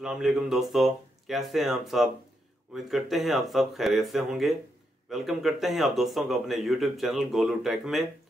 वालेकुम दोस्तों। कैसे हैं आप सब? उम्मीद करते हैं आप सब खैरियत से होंगे। वेलकम करते हैं आप दोस्तों को अपने यूट्यूब चैनल गोलू टेक में।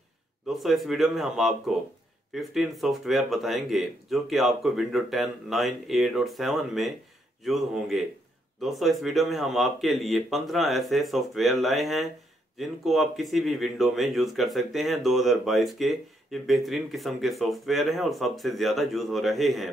दोस्तों इस वीडियो में हम आपको 15 सॉफ्टवेयर बताएँगे जो कि आपको विंडो 10, 9, 8 और 7 में यूज़ होंगे। दोस्तों इस वीडियो में हम आपके लिए 15 ऐसे सॉफ्टवेयर लाए हैं जिनको आप किसी भी विंडो में यूज़ कर सकते हैं। 2022 के ये बेहतरीन किस्म के सॉफ्टवेयर हैं और सबसे ज़्यादा यूज़ हो रहे हैं।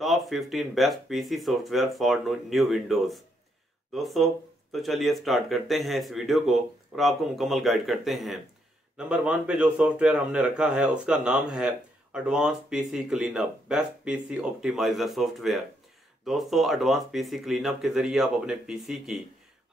Top 15 best PC software for new Windows दोस्तों तो चलिए स्टार्ट करते हैं इस वीडियो को और आपको मुकम्मल गाइड करते हैं। नंबर वन पे जो सॉफ्टवेयर हमने रखा है, उसका नाम है advance PC cleanup best PC optimizer software दोस्तों एडवांस पीसी क्लीनअप के ज़रिए आप अपने पीसी की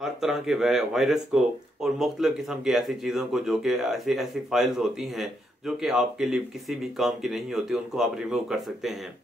हर तरह के वायरस को और मुख्तलिफ़ किस्म की ऐसी चीज़ों को जो कि ऐसी ऐसी फाइल्स होती हैं, जो कि आपके लिए किसी भी काम की नहीं होती, उनको आप रिमूव कर सकते हैं।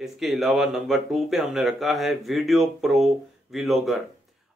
इसके अलावा नंबर टू पे हमने रखा है वीडियो प्रो विलॉगर।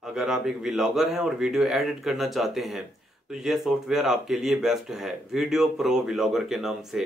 अगर आप एक विलॉगर हैं और वीडियो एडिट करना चाहते हैं तो यह सॉफ्टवेयर आपके लिए बेस्ट है, वीडियो प्रो विलॉगर के नाम से।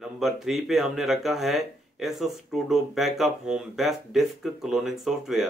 नंबर थ्री पे हमने रखा है EaseUS Todo backup home best disk cloning software.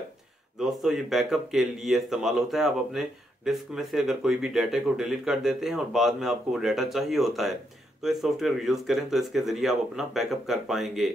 दोस्तों, ये बैकअप के लिए इस्तेमाल होता है। आप अपने डिस्क में से अगर कोई भी डाटा को डिलीट कर देते हैं और बाद में आपको वो डाटा चाहिए होता है तो इस सॉफ्टवेयर यूज़ करें तो इसके ज़रिए आप अपना बैकअप कर पाएँगे।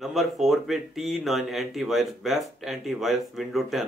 नंबर फोर पे T nine antivirus best antivirus window ten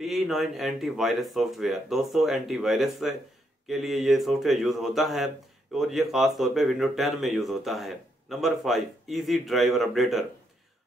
T nine antivirus software दोस्तों एंटीवायरस के लिए ये सॉफ्टवेयर यूज़ होता है और ये खास तौर पे विंडो टेन में यूज़ होता है। Number five easy driver updater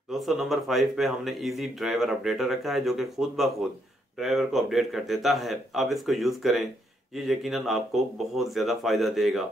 दोस्तों नंबर फाइव पे हमने इजी ड्राइवर अपडेटर रखा है जो कि खुद ब खुद ड्राइवर को अपडेट कर देता है। आप इसको यूज़ करें, ये यकीनन आपको बहुत ज़्यादा फ़ायदा देगा।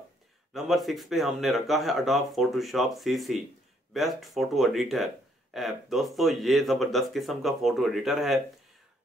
नंबर सिक्स पे हमने रखा है Adobe Photoshop CC best photo editor app. दोस्तों, ये ज़बरदस्त किस्म का फ़ोटो एडिटर है।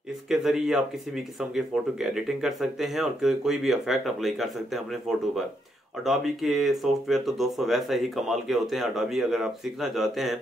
इसके ज़रिए आप किसी भी किस्म के फ़ोटो की एडिटिंग कर सकते हैं और कोई भी इफ़ेक्ट अप्लाई कर सकते हैं अपने फ़ोटो पर। अडोबी के सॉफ्टवेयर तो दोस्तों वैसे ही कमाल के होते हैं। अडोबी अगर आप सीखना चाहते हैं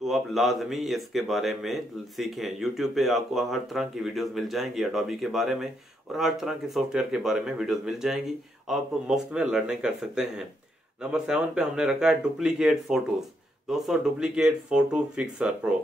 तो आप लाजमी इसके बारे में सीखें। यूट्यूब पे आपको हर तरह की वीडियोस मिल जाएँगी अडोबी के बारे में और हर तरह के सॉफ्टवेयर के बारे में वीडियोस मिल जाएँगी। आप मुफ़्त में लर्निंग कर सकते हैं। नंबर सेवन पे हमने रखा है डुप्लीकेट फ़ोटोज़। दोस्तों डुप्लीकेट फ़ोटो फिक्सर प्रो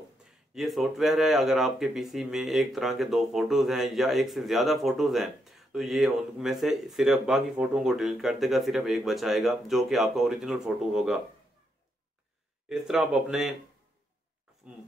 ये सॉफ्टवेयर है, अगर आपके पीसी में एक तरह के दो फ़ोटोज़ हैं या एक से ज़्यादा फ़ोटोज़ हैं तो ये उनमें से सिर्फ़ बाकी फ़ोटो को डिलीट कर देगा, सिर्फ़ एक बचाएगा, जो कि आपका ओरिजिनल फ़ोटो होगा। इस तरह आप अपने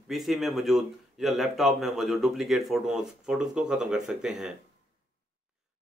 पीसी में मौजूद या लैपटॉप में मौजूद डुप्लीकेट फ़ोटोज़ फ़ोटोज़ को खत्म कर सकते हैं।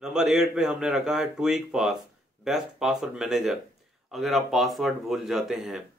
नंबर एट पे हमने रखा है tweak pass best password manager अगर आप पासवर्ड भूल जाते हैं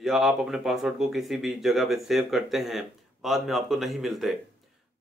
या आप अपने पासवर्ड को किसी भी जगह पे सेव करते हैं, बाद में आपको नहीं मिलते।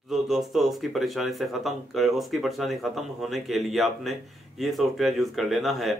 तो दोस्तों, उसकी परेशानी से ख़त्म उसकी परेशानी ख़त्म होने के लिए आपने ये सॉफ्टवेयर यूज़ कर लेना है।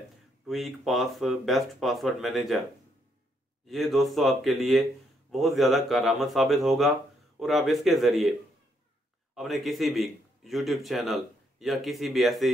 Tweak pass best password manager ये दोस्तों आपके लिए बहुत ज़्यादा कारामद साबित होगा और आप इसके ज़रिए अपने किसी भी यूट्यूब चैनल या किसी भी ऐसी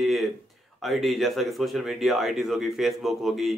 आईडी जैसा कि सोशल मीडिया आईडीज होगी फेसबुक होगी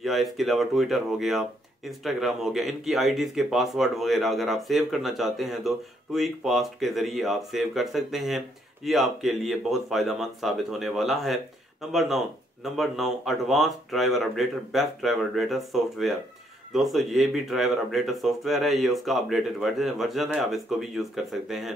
या इसके अलावा ट्विटर हो गया इंस्टाग्राम हो गया, इनकी आईडीज के पासवर्ड वगैरह अगर आप सेव करना चाहते हैं तो ट्वीक पास्ट के ज़रिए आप सेव कर सकते हैं। ये आपके लिए बहुत फ़ायदेमंद साबित होने वाला है। नंबर नौ नंबर नौ advance driver updater best driver updater software दोस्तों, ये भी ड्राइवर अपडेटर सॉफ्टवेयर है, ये उसका अपडेटेड वर्जन है, आप इसको भी यूज़ कर सकते हैं।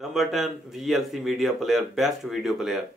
Number ten V media player best video player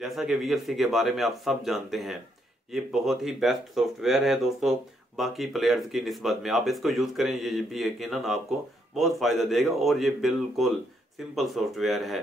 जैसा कि VLC के बारे में आप सब जानते हैं, ये बहुत ही बेस्ट सॉफ्टवेयर है दोस्तों। बाकी प्लेयर्स की नस्बत में। आप इसको यूज़ करें, ये भी यकीन आपको बहुत फ़ायदा देगा और ये बिल्कुल सिंपल सॉफ्टवेयर है।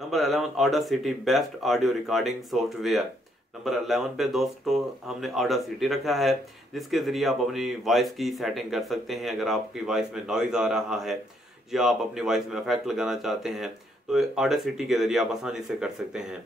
Number eleven audacity best audio recording software number eleven पे दोस्तों, हमने ऑर्डर सिटी रखा है, जिसके ज़रिए आप अपनी वॉइस की सेटिंग कर सकते हैं अगर आपकी वॉइस में नॉइज़ आ रहा है या आप अपनी वॉइस में इफ़ेक्ट लगाना चाहते हैं तो ऑर्डर सिटी के ज़रिए आप आसानी से कर सकते हैं।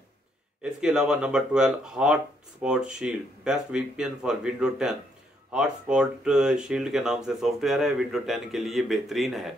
इसके अलावा number twelve hot spot shield best VPN for window ten hotspot shield के नाम से सॉफ्टवेयर है, विंडो 10 के लिए बेहतरीन है।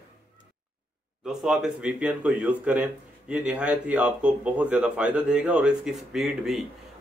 दोस्तों, आप इस वीपीएन को यूज़ करें, ये निहायत ही आपको बहुत ज़्यादा फ़ायदा देगा और इसकी स्पीड भी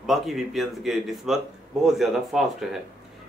बाकी वीपीएन के नस्बत बहुत ज़्यादा फास्ट है।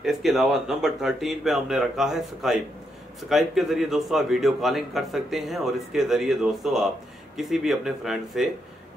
इसके अलावा नंबर थर्टीन पे हमने रखा है स्काइप स्काइप के ज़रिए दोस्तों आप वीडियो कॉलिंग कर सकते हैं और इसके ज़रिए दोस्तों आप किसी भी अपने फ्रेंड से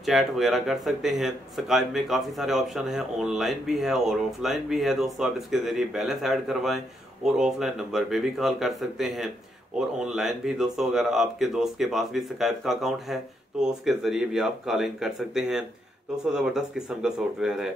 चैट वगैरह कर सकते हैं। स्काइप में काफ़ी सारे ऑप्शन हैं। ऑनलाइन भी है और ऑफलाइन भी है। दोस्तों, आप इसके ज़रिए बैलेंस ऐड करवाएँ और ऑफलाइन नंबर पे भी कॉल कर सकते हैं। और ऑनलाइन भी दोस्तों, अगर आपके दोस्त के पास भी स्काइप का अकाउंट है तो उसके ज़रिए भी आप कॉलिंग कर सकते हैं। दोस्तों, ज़बरदस्त किस्म का सॉफ्टवेयर है।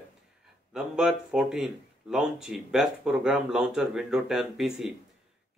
Number fourteen launchy best program launcher window ten PC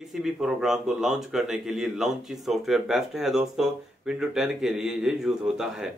किसी भी प्रोग्राम को लॉन्च करने के लिए लॉन्ची सॉफ्टवेयर बेस्ट है दोस्तों। विंडो टेन के लिए ये यूज़ होता है।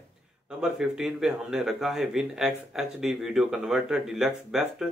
नंबर 15 पे हमने रखा है win X H D video converter deluxe best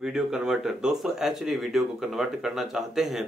video converter दोस्तों डी वीडियो को कन्वर्ट करना चाहते हैं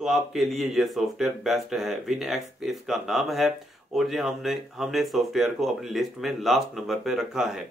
तो आपके लिए ये सॉफ्टवेयर बेस्ट है। विन एक्स इसका नाम है और ये हमने हमने सॉफ्टवेयर को अपनी लिस्ट में लास्ट नंबर पे रखा है।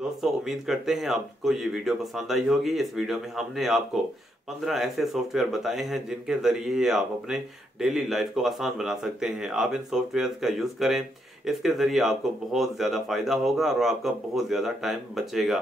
दोस्तों, उम्मीद करते हैं आपको ये वीडियो पसंद आई होगी। इस वीडियो में हमने आपको पंद्रह ऐसे सॉफ्टवेयर बताए हैं जिनके ज़रिए आप अपने डेली लाइफ को आसान बना सकते हैं। आप इन सॉफ्टवेयर का यूज़ करें। इसके ज़रिए आपको बहुत ज़्यादा फ़ायदा होगा और आपका बहुत ज़्यादा टाइम बचेगा।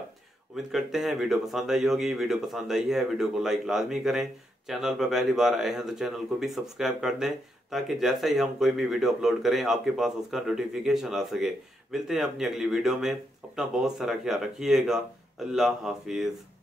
उम्मीद करते हैं वीडियो पसंद आई होगी। वीडियो पसंद आई है, वीडियो को लाइक लाजमी करें। चैनल पर पहली बार आए हैं तो चैनल को भी सब्सक्राइब कर दें ताकि जैसे ही हम कोई भी वीडियो अपलोड करें, आपके पास उसका नोटिफिकेशन आ सके। मिलते हैं अपनी अगली वीडियो में। अपना बहुत सारा ख्याल रखिएगा। अल्लाह हाफिज़।